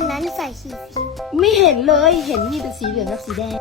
วันนั้นใส่สีสีไม่เห็นเลยเห็นมีแต่สีเหลืองกับสีแดง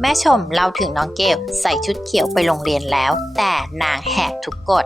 แม่ชมเล่าถึงน้องเกลใส่ชุดเขียวไปโรงเรียนแล้ว แต่นางแหกทุกกฎ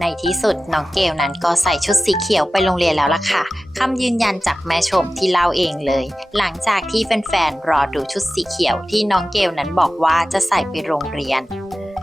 ในที่สุดน้องเกลนั้นก็ใส่ชุดสีเขียวไปโรงเรียนแล้วล่ะค่ะคำยืนยันจากแม่ชมที่เล่าเองเลย หลังจากที่แฟนๆรอดูชุดสีเขียวที่น้องเกลนั้นบอกว่าจะใส่ไปโรงเรียน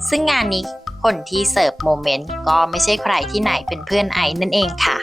ซึ่งงานนี้คนที่เสิร์ฟโมเมนต์ก็ไม่ใช่ใครที่ไหนเป็นเพื่อนไอซ์นั่นเองค่ะ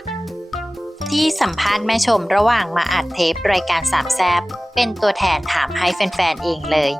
ที่สัมภาษณ์แม่ชมระหว่างมาอัดเทปรายการสามแซบเป็นตัวแทนถามให้แฟนๆเองเลย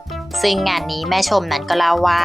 ซึ่งงานนี้แม่ชมนั้นก็เล่าว่า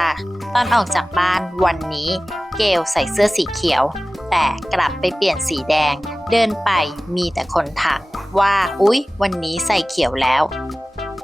ตอนออกจากบ้านวันนี้เกลใส่เสื้อสีเขียว แต่กลับไปเปลี่ยนสีแดง เดินไปมีแต่คนทักว่าอุ๊ย วันนี้ใส่เขียวแล้ว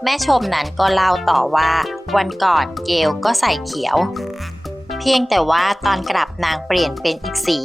แม่ชมนั้นก็เล่าต่อว่า วันก่อนเกลก็ใส่เขียว พียงแต่ว่าตอนกลับนางเปลี่ยนเป็นอีกสี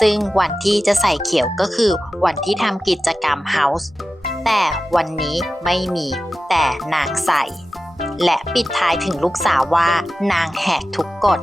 ซึ่งวันที่จะใส่เขียวก็คือวันที่ทำกิจกรรมเฮาส์แต่วันนี้ไม่มีแต่นางใส่ และปิดท้ายถึงลูกสาวว่านางแหกทุกกฎ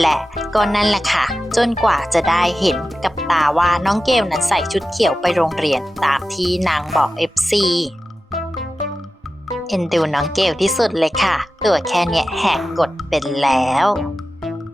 และก็นั่นแหละค่ะ จนกว่าจะได้เห็นกับตาว่าน้องเกลนั้นใส่ชุดเขียวไปโรงเรียนตามที่นางบอก FC เอ็นดูน้องเกลที่สุดเลยค่ะ ตัวแค่เนี้ยแหกกฎเป็นแล้ว